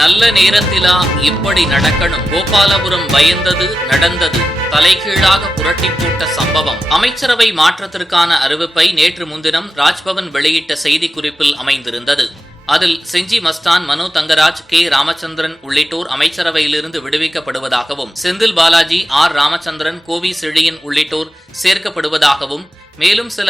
நல்ல நேரத்திலா இப்படி நடக்கணும். கோபாலபுரம் பயந்தது நடந்தது. தலைகீழாக புரட்டி போட்ட சம்பவம். அமைச்சரவை மாற்றத்திற்கான அறிவிப்பை நேற்று முன்தினம் ராஜ்பவன் வெளியிட்ட செய்திக்குறிப்பில் அமைந்திருந்தது. அதில் செஞ்சி மஸ்தான் மனோ தங்கராஜ் கே. ராமச்சந்திரன் உள்ளிட்டோர் அமைச்சரவையிலிருந்து விடுவிக்கப்படுவதாகவும் செந்தில் பாலாஜி ஆர். ராமச்சந்திரன் கோவி செழியன் உள்ளிட்டோர் சேர்க்கப்படுவதாகவும் மேலும் சில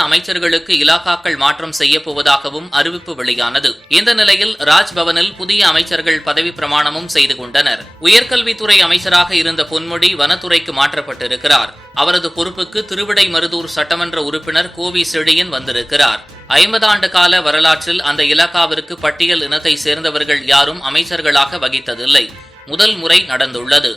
அமைச்சர்களுக்கு இலாகாக்கள் மாற்றம் செய்யப்போவதாகவும் அறிவிப்பு வெளியானது. இந்த நிலையில் ராஜ்பவனில் புதிய அமைச்சர்கள் பதவி பிரமாணமும் செய்து கொண்டனர். உயர்கல்வித்துறை அமைச்சராக இருந்த பொன்முடி வனத்துறைக்கு மாற்றப்பட்டிருக்கிறார். அவரது பொறுப்புக்கு திருவிடை மருதூர் சட்டமன்ற உறுப்பினர் கோவி செழியன் வந்திருக்கிறார். ஐம்பது ஆண்டு கால வரலாற்றில் அந்த இலாக்காவிற்கு பட்டியல் இனத்தை சேர்ந்தவர்கள் யாரும் அமைச்சர்களாக வகித்ததில்லை. முதல் முறை நடந்துள்ளது.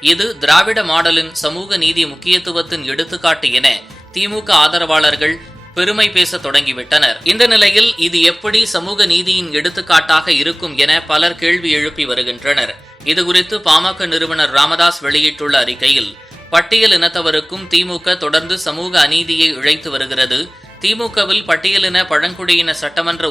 இது திராவிட மாடலின் சமூக நீதி முக்கியத்துவத்தின் எடுத்துக்காட்டு என திமுக ஆதரவாளர்கள் பெருமை பேச தொடங்கிவிட்டனர். இந்த நிலையில் இது எப்படி சமூக நீதியின் எடுத்துக்காட்டாக இருக்கும் என பலர் கேள்வி எழுப்பி வருகின்றனர். இதுகுறித்து பாமக நிறுவனர் ராமதாஸ் வெளியிட்டுள்ள அறிக்கையில் பட்டியல் இனத்தவருக்கும் திமுக தொடர்ந்து சமூக அநீதியை இழைத்து வருகிறது. திமுகவில் பட்டியலின பழங்குடியின சட்டமன்ற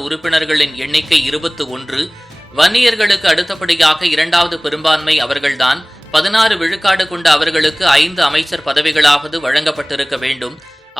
உறுப்பினர்களின் எண்ணிக்கை இருபத்து ஒன்று. வன்னியர்களுக்கு அடுத்தபடியாக இரண்டாவது பெரும்பான்மை அவர்கள்தான். பதினாறு விழுக்காடு கொண்ட அவர்களுக்கு ஐந்து அமைச்சர் பதவிகளாவது வழங்கப்பட்டிருக்க வேண்டும்.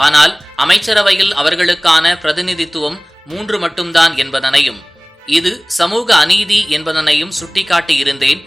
ஆனால் அமைச்சரவையில் அவர்களுக்கான பிரதிநிதித்துவம் மூன்று மட்டும்தான் என்பதனையும் இது சமூக அநீதி என்பதனையும் சுட்டிக்காட்டியிருந்தேன்.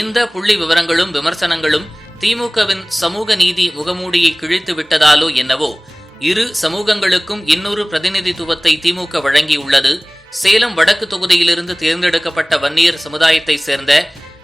இந்த புள்ளி விவரங்களும் விமர்சனங்களும் திமுகவின் சமூக நீதி முகமூடியை கிழித்து விட்டதாலோ என்னவோ இரு சமூகங்களுக்கும் இன்னொரு பிரதிநிதித்துவத்தை திமுக வழங்கியுள்ளது. சேலம் வடக்கு தொகுதியிலிருந்து தேர்ந்தெடுக்கப்பட்ட வன்னியர் சமுதாயத்தைச் சேர்ந்த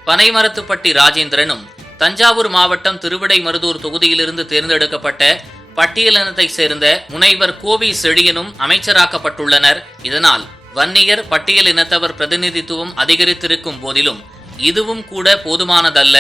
பனைமரத்துப்பட்டி ராஜேந்திரனும் தஞ்சாவூர் மாவட்டம் திருவிடைமருதூர் தொகுதியிலிருந்து தேர்ந்தெடுக்கப்பட்ட பட்டியலினத்தை சேர்ந்த முனைவர் கோவி செழியனும் அமைச்சராக்கப்பட்டுள்ளனர். இதனால் வன்னியர் பட்டியல் இனத்தவர் பிரதிநிதித்துவம் அதிகரித்திருக்கும் போதிலும் இதுவும் கூட போதுமானதல்ல.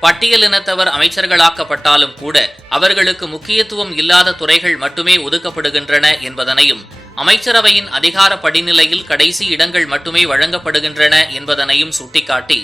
பட்டியல் இனத்தவர் அமைச்சர்களாக்கப்பட்டாலும் கூட அவர்களுக்கு முக்கியத்துவம் இல்லாத துறைகள் மட்டுமே ஒதுக்கப்படுகின்றன என்பதனையும் அமைச்சரவையின் அதிகார படிநிலையில் கடைசி இடங்கள் மட்டுமே வழங்கப்படுகின்றன என்பதனையும் சுட்டிக்காட்டி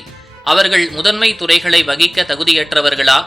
அவர்கள் முதன்மை துறைகளை வகிக்க தகுதியற்றவர்களா?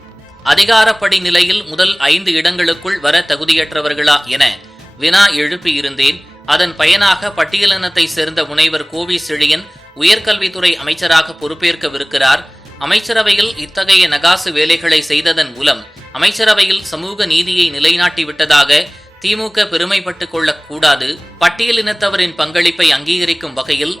அதிகாரப்படி நிலையில் முதல் ஐந்து இடங்களுக்குள் வர தகுதியற்றவர்களா என வினா எழுப்பியிருந்தேன். அதன் பயனாக பட்டியலினத்தை சேர்ந்த முனைவர் கோவி செழியன் உயர்கல்வித்துறை அமைச்சராக பொறுப்பேற்கவிருக்கிறார். அமைச்சரவையில் இத்தகைய நகாசு வேலைகளை செய்ததன் மூலம் அமைச்சரவையில் சமூக நீதியை நிலைநாட்டிவிட்டதாக திமுக பெருமைப்பட்டுக் கொள்ளக்கூடாது. பட்டியலினத்தவரின் பங்களிப்பை அங்கீகரிக்கும் வகையில்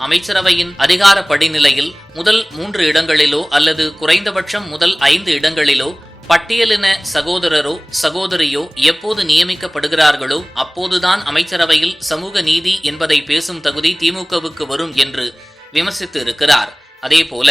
அமைச்சரவையின் அதிகார படிநிலையில் முதல் மூன்று இடங்களிலோ அல்லது குறைந்தபட்சம் முதல் ஐந்து இடங்களிலோ பட்டியலின சகோதரரோ சகோதரியோ எப்போது நியமிக்கப்படுகிறார்களோ அப்போதுதான் அமைச்சரவையில் சமூக நீதி என்பதை பேசும் தகுதி திமுகவுக்கு வரும் என்று விமர்சித்து இருக்கிறார். அதேபோல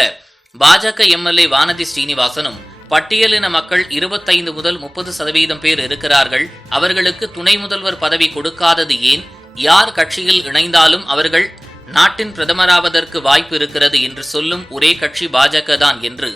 பாஜக எம்எல்ஏ வானதி ஸ்ரீனிவாசனும் பட்டியலின மக்கள் இருபத்தைந்து முதல் முப்பது சதவீதம் பேர் இருக்கிறார்கள். அவர்களுக்கு துணை முதல்வர் பதவி கொடுக்காதது ஏன்? யார் கட்சியில் இணைந்தாலும் அவர்கள் நாட்டின் பிரதமராவதற்கு வாய்ப்பு இருக்கிறது என்று சொல்லும் ஒரே கட்சி பாஜக தான் என்று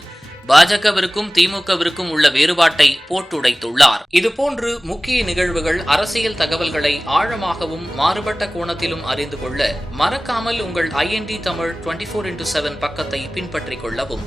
பாஜகவிற்கும் திமுகவிற்கும் உள்ள வேறுபாட்டை போட்டுடைத்துள்ளார். இதுபோன்று முக்கிய நிகழ்வுகள் அரசியல் தகவல்களை ஆழமாகவும் மாறுபட்ட கோணத்திலும் அறிந்து கொள்ள மறக்காமல் உங்கள் IND Tamil twenty four into seven பக்கத்தை பின்பற்றிக் கொள்ளவும்.